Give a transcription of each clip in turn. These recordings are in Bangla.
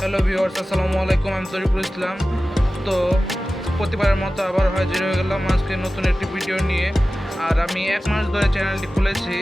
হ্যালো ভিউয়ার্স আসসালামু আলাইকুম, আমি তরিকুল ইসলাম। তো প্রতিবারের মতো আবার হাজির হয়ে গেলাম আজকে নতুন একটি ভিডিও নিয়ে। আর আমি এক মাস ধরে চ্যানেলটি খুলেছি।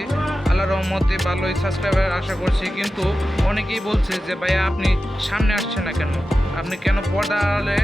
আল্লাহ রহমতে ভালোই সাবস্ক্রাইবার আশা করছি। কিন্তু অনেকেই বলছে যে, ভাইয়া, আপনি সামনে আসছেন না কেন? আপনি কেন পর্দা আড়ালে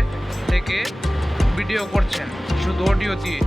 থেকে ভিডিও করছেন? শুধু অডিও দিয়ে?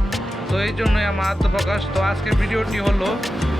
তো এই জন্যই আমার আত্মপ্রকাশ। তো আজকের ভিডিওটি হলো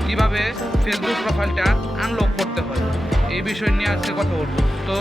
কীভাবে ফেসবুক প্রোফাইলটা আনলক করতে হয়। এই বিষয় নিয়ে আজকে কথা বলব। তো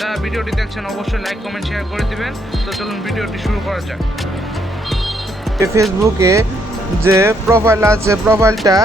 যারা ভিডিওটি দেখছেন, অবশ্যই লাইক কমেন্ট শেয়ার করে দিবেন। তো চলুন ভিডিওটি শুরু করা যাক। ফেসবুকে যে প্রোফাইল আছে প্রোফাইলটা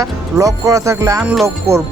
লক করা থাকলে আনলক করব।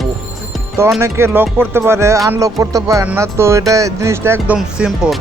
তো অনেকে লক করতে পারে আনলক করতে পারেন না। তো এটা জিনিসটা একদম সিম্পল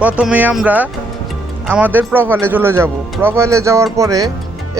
প্রথমেই আমরা আমাদের প্রোফাইলে চলে যাব। প্রোফাইলে যাওয়ার পরে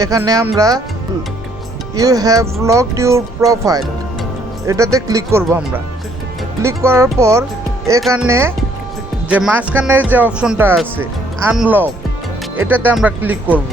এখানে আমরা you have locked your profile এটাতে ক্লিক করব আমরা। ক্লিক করার পর এখানে যে মাঝখানের যে অপশনটা আছে আনলক এটাতে আমরা ক্লিক করব।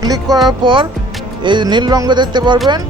ক্লিক করার পর, এই নীল রঙে দেখতে পারবেন,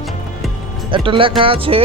একটা লেখা আছে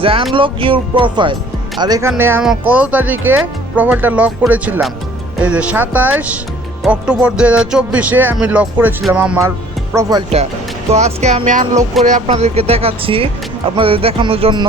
যে আনলক ইউর প্রোফাইল আর এখানে আমার কত তারিখে প্রোফাইলটা লক করেছিলাম? এই যে সাতাশ অক্টোবর দু হাজার চব্বিশে আমি লক করেছিলাম আমার প্রোফাইলটা তো আজকে আমি আনলক করে আপনাদেরকে দেখাচ্ছি, আপনাদের দেখানোর জন্য।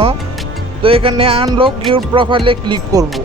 তো এখানে আনলক ইউর প্রোফাইলে ক্লিক করব।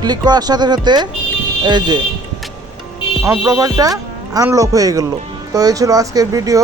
ক্লিক করার সাথে সাথে এই যে, আমার প্রোফাইলটা আনলক হয়ে গেল। তো এই ছিল আজকের ভিডিও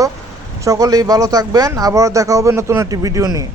সকলেই ভালো থাকবেন। আবার দেখা হবে নতুন একটি ভিডিও নিয়ে।